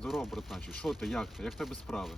Здорово, братначе, що ти, як ти, як тебе справи?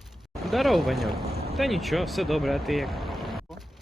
Здорово, Ваньок. Та нічого, все добре, а ти як?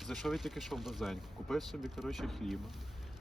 Зайшов я тільки що в базень, купив собі, коротше, хліба,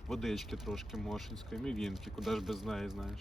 водички трошки моршинської, мівінки, куди ж без неї, знаєш.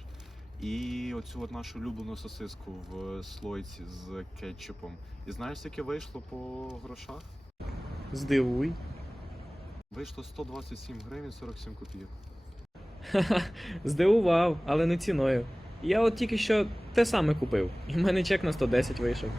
І оцю от нашу улюблену сосиску в слойці з кетчупом. І знаєш, скільки вийшло по грошах? Здивуй. Вийшло 127 гривень 47 копійок. Ха-ха, здивував, але не ціною. Я от тільки що те саме купив, і в мене чек на 110 вийшов.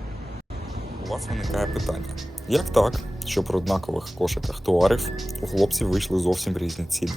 У вас виникає питання: як так, що при однакових кошиках товарів у хлопців вийшли зовсім різні ціни?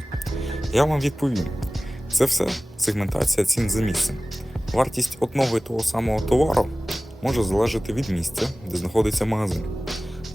Я вам відповім: це все сегментація цін за місцем. Вартість одного і того самого товару може залежати від місця, де знаходиться магазин.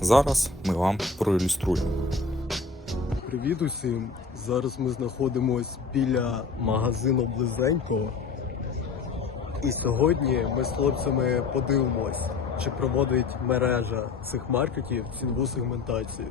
Зараз ми вам проілюструємо. Привіт усім! Зараз ми знаходимось біля магазину Близенько. І сьогодні ми з хлопцями подивимось, чи проводить мережа цих маркетів цінову сегментацію.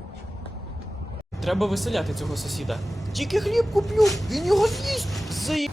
Треба виселяти цього сусіда. Тільки хліб куплю, він його з'їсть. Заї...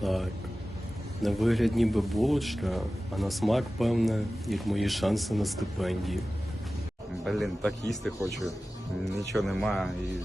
Так. На вигляд ніби булочка, а на смак, певне, як мої шанси на стипендію. Блін, так їсти хочу. Нічого немає і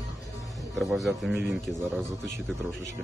треба взяти мівінки зараз, заточити трошечки.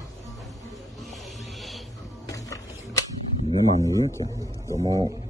Нема мівінки, тому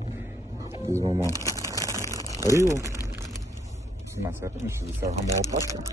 візьмемо ріву. 17 гривень, 60 грамова пачка.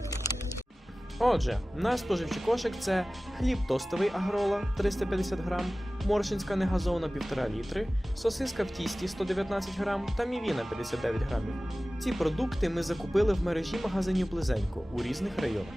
Отже, наш споживчий кошик це хліб тостовий агрола 350 грам, моршинська негазована 1,5 літри, сосиска в тісті 119 грам та мівіна 59 грамів. Ці продукти ми закупили в мережі магазинів близенько у різних районах.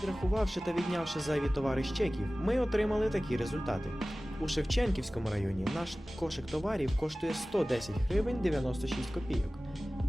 Підрахувавши та віднявши зайві товари з чеків, ми отримали такі результати. У Шевченківському районі наш кошик товарів коштує 110 гривень 96 копійок.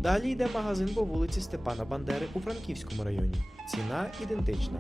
Далі йде магазин по вулиці Степана Бандери у Франківському районі. Ціна ідентична.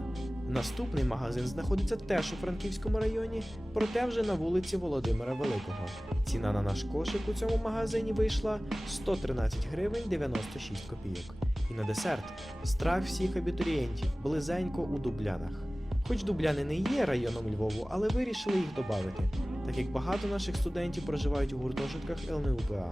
Наступний магазин знаходиться теж у Франківському районі, проте вже на вулиці Володимира Великого. Ціна на наш кошик у цьому магазині вийшла 113 гривень 96 копійок. І на десерт страх всіх абітурієнтів близенько у Дублянах. Хоч Дубляни не є районом Львову, але вирішили їх додати, так як багато наших студентів проживають у гуртожитках ЛНУПА.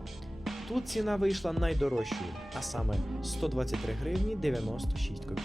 Тут ціна вийшла найдорожчою, а саме 123 гривні 96 копійок.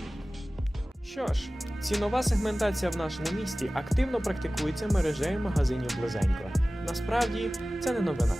Що ж, цінова сегментація в нашому місті активно практикується мережею магазинів близенько. Насправді це не новина.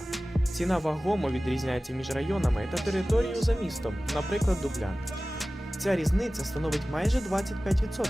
Ціна вагомо відрізняється між районами та територією за містом, наприклад, Дублян. Ця різниця становить майже 25%.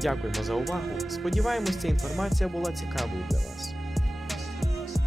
Дякуємо за увагу. Сподіваємось, ця інформація була цікавою для вас.